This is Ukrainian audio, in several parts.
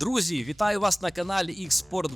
Друзі, вітаю вас на каналі X-Sport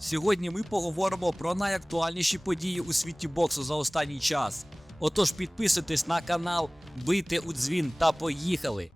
Сьогодні ми поговоримо про найактуальніші події у світі боксу за останній час. Отож, підписуйтесь на канал, бийте у дзвін та поїхали.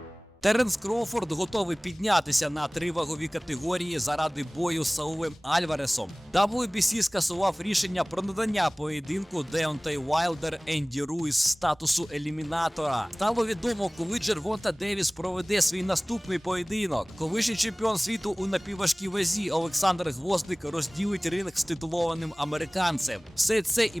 Теренс Кроуфорд готовий піднятися на три вагові категорії заради бою з Саулем Альваресом. WBC скасував рішення про надання поєдинку Деонтей Вайлдер Енді Руїс статусу елімінатора. Стало відомо, коли Джервонта Девіс проведе свій наступний поєдинок. Колишній чемпіон світу у напівважкій вазі Олександр Гвоздик розділить ринг з титулованим американцем. Все це і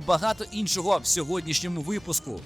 багато іншого в сьогоднішньому випуску.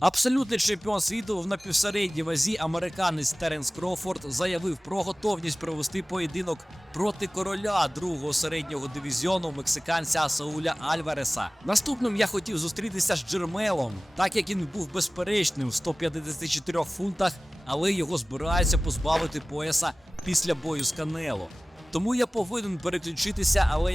Абсолютний чемпіон світу в напівсередній вазі американець Теренс Кроуфорд заявив про готовність провести поєдинок проти короля другого середнього дивізіону мексиканця Сауля Альвареса. Наступним я хотів зустрітися з Джермелом, так як він був безперечним в 154 фунтах, але його збираються позбавити пояса після бою з Канело. Тому я повинен переключитися, але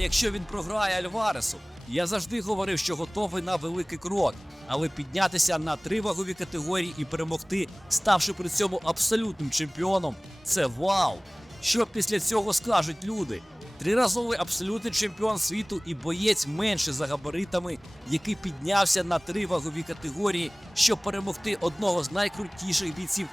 якщо він програє Альваресу, я завжди говорив, що готовий на великий крок, але піднятися на три вагові категорії і перемогти, ставши при цьому абсолютним чемпіоном, це вау! Що після цього скажуть люди? Триразовий абсолютний чемпіон світу і боєць менше за габаритами, який піднявся на три вагові категорії, щоб перемогти одного з найкрутіших бійців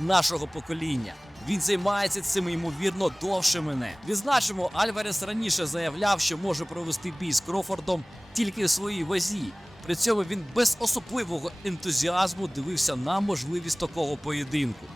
нашого покоління. Він займається цим ймовірно довше мене. Відзначимо, Альварес раніше заявляв, що може провести бій з Крофордом тільки в своїй вазі. При цьому він без особливого ентузіазму дивився на можливість такого поєдинку.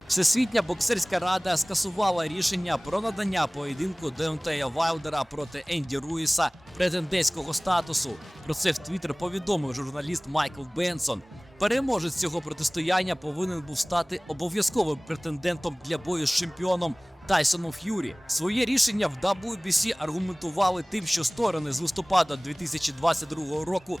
Всесвітня боксерська рада скасувала рішення про надання поєдинку Деонтея Вайлдера проти Енді Руїса претендентського статусу. Про це в Твіттер повідомив журналіст Майкл Бенсон. Переможець цього протистояння повинен був стати обов'язковим претендентом для бою з чемпіоном Тайсоном Ф'юрі. Своє рішення в WBC аргументували тим, що сторони з листопада 2022 року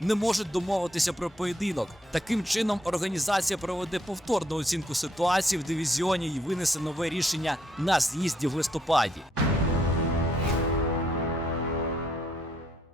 не можуть домовитися про поєдинок. Таким чином, організація проведе повторну оцінку ситуації в дивізіоні і винесе нове рішення на з'їзді в листопаді.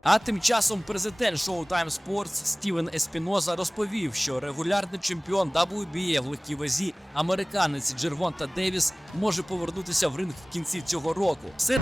А тим часом президент Showtime Sports Стівен Еспіноза розповів, що регулярний чемпіон WBA в легкій вазі американець Джервонта Девіс може повернутися в ринг в кінці цього року. Все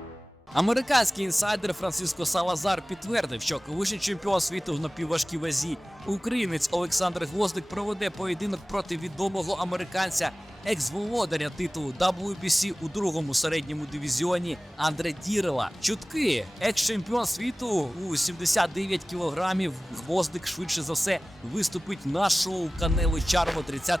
Американський інсайдер Франциско Салазар підтвердив, що колишній чемпіон світу в напівважкій вазі українець Олександр Гвоздик проведе поєдинок проти відомого американця, екс-володаря титулу WBC у другому середньому дивізіоні Андре Дірела. Чутки, екс-чемпіон світу у 79 кілограмів. Гвоздик швидше за все виступить на шоу Канело Чарво 30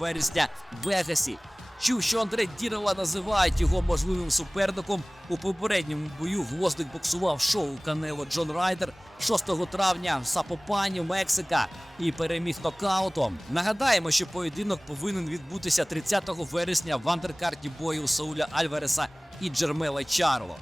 вересня в Вегасі. Чув, що Андре Дірела називають його можливим суперником. У попередньому бою гвоздик боксував шоу Канело Джон Райдер 6 травня в Сапопані, Мексика, і переміг нокаутом. Нагадаємо, що поєдинок повинен відбутися 30 вересня в андеркарті бою Сауля Альвареса і Джермела Чарло.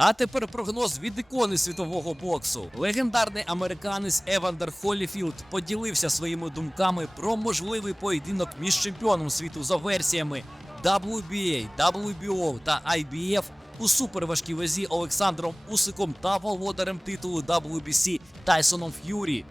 А тепер прогноз від ікони світового боксу. Легендарний американець Евандер Холіфілд поділився своїми думками про можливий поєдинок між чемпіоном світу за версіями WBA, WBO та IBF у суперважкій вазі Олександром Усиком та володарем титулу WBC Тайсоном Ф'юрі.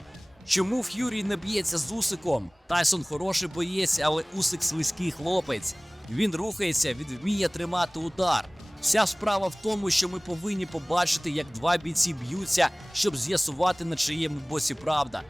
Чому Ф'юрі не б'ється з Усиком? Тайсон хороший боєць, але Усик слизький хлопець. Він рухається, він вміє тримати удар. Вся справа в тому, що ми повинні побачити, як два бійці б'ються, щоб з'ясувати, на чиєму боці правда.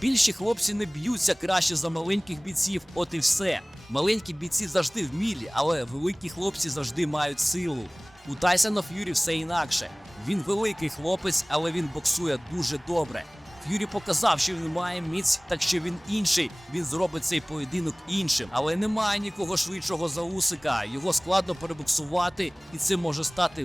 Більші хлопці не б'ються краще за маленьких бійців, от і все. Маленькі бійці завжди вмілі, але великі хлопці завжди мають силу. У Тайсона Ф'юрі все інакше. Він великий хлопець, але він боксує дуже добре. Ф'юрі показав, що він має міць, так що він інший. Він зробить цей поєдинок іншим. Але немає нікого швидшого за Усика. Його складно перебуксувати, і це може стати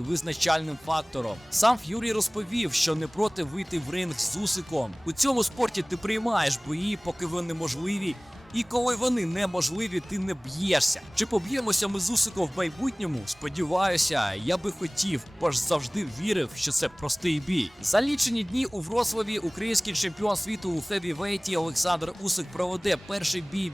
визначальним фактором. Сам Ф'юрі розповів, що не проти вийти в ринг з Усиком. У цьому спорті ти приймаєш бої, поки вони можливі. І коли вони неможливі, ти не б'єшся. Чи поб'ємося ми з Усиком в майбутньому? Сподіваюся, я би хотів, бо ж завжди вірив, що це простий бій. За лічені дні у Вроцлаві український чемпіон світу у хевівейті Олександр Усик проведе перший бій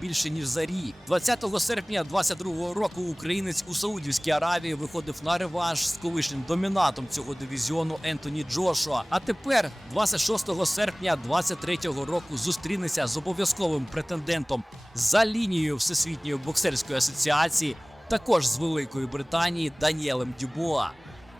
більше ніж за рік. 20 серпня 22-го року українець у Саудівській Аравії виходив на реванш з колишнім домінатом цього дивізіону Ентоні Джошуа. А тепер, 26 серпня 23-го року, зустрінеться з обов'язковим претендентом за лінією Всесвітньої боксерської асоціації, також з Великої Британії Даніелем Дюбуа.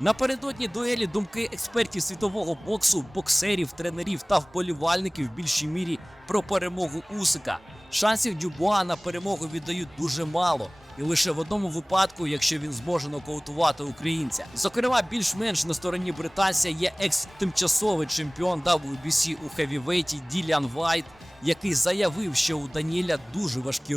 Напередодні дуелі думки експертів світового боксу, боксерів, тренерів та вболівальників в більшій мірі про перемогу Усика. Шансів Дюбуа на перемогу віддають дуже мало. І лише в одному випадку, якщо він зможе нокаутувати українця. Зокрема, більш-менш на стороні британця є екс-тимчасовий чемпіон WBC у хевівейті Діліан Вайт, який заявив, що у Даніеля дуже важкі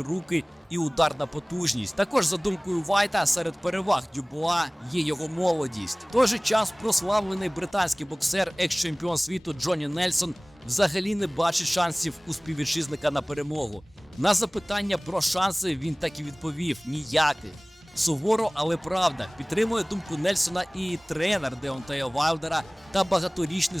руки і ударна потужність. Також за думкою Вайта, серед переваг Дюбуа є його молодість. В той же час прославлений британський боксер, екс-чемпіон світу Джонні Нельсон, взагалі не бачить шансів у співвітчизника на перемогу. На запитання про шанси він так і відповів: ніяких. Суворо, але правда, підтримує думку Нельсона і тренер Деонтея Вайлдера та багаторічний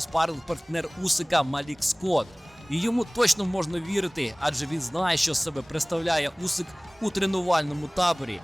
спаринг-партнер Усика Малік Скотт. І йому точно можна вірити, адже він знає, що себе представляє Усик у тренувальному таборі.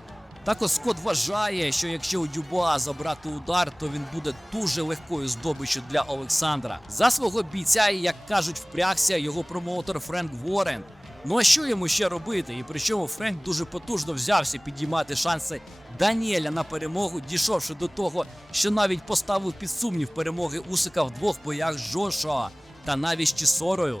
Також Скотт вважає, що якщо у Дюбуа забрати удар, то він буде дуже легкою здобиччю для Олександра. За свого бійця, як кажуть, впрягся його промоутер Френк Ворен. Ну а що йому ще робити? І причому Френк дуже потужно взявся підіймати шанси Даніеля на перемогу, дійшовши до того, що навіть поставив під сумнів перемоги Усика в двох боях з Джошуа та навіть з Чісорою.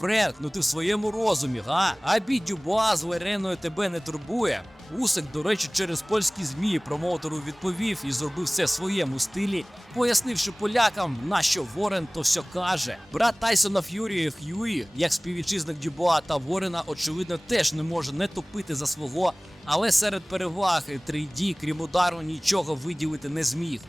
Френк, ну ти в своєму розумі, га? А Дюбуа з Лереною тебе не турбує. Усик, до речі, через польські змі промоутеру відповів і зробив все в своєму стилі, пояснивши полякам, на що Ворен то все каже. Брат Тайсона Ф'юрі Х'юї, як співвітчизник Дюбуа та Ворена, очевидно, теж не може не топити за свого, але серед переваг 3D, крім удару, нічого виділити не зміг.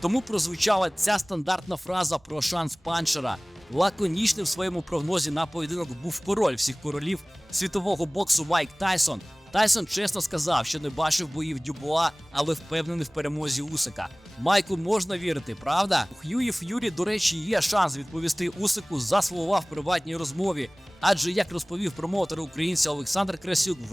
Тому прозвучала ця стандартна фраза про шанс панчера. Лаконічним в своєму прогнозі на поєдинок був король всіх королів світового боксу Майк Тайсон. Тайсон чесно сказав, що не бачив боїв Дюбуа, але впевнений в перемозі Усика. Майку можна вірити, правда? У Х'юї Ф'юрі, до речі, є шанс відповісти Усику за слова в приватній розмові. Адже як розповів промоутер українця Олександр Красюк, в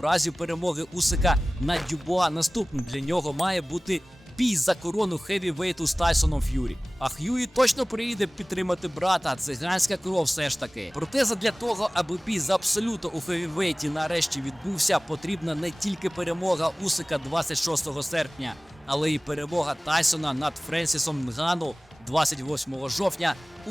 разі перемоги Усика над Дюбуа наступним для нього має бути бій за корону хевівейту з Тайсоном Ф'юрі. А Х'юї точно приїде підтримати брата, циганська кров все ж таки. Проте задля того, аби бій за абсолютно у хевівейті нарешті відбувся, потрібна не тільки перемога Усика 26 серпня, але й перемога Тайсона над Френсісом Нгану 28 жовтня у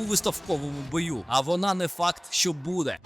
виставковому бою. А вона не факт, що буде.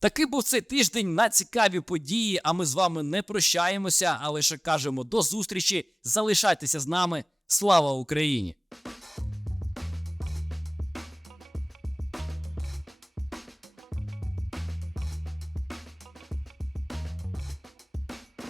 Такий був цей тиждень на цікаві події. А ми з вами не прощаємося, а лише кажемо до зустрічі. Залишайтеся з нами. Слава Україні!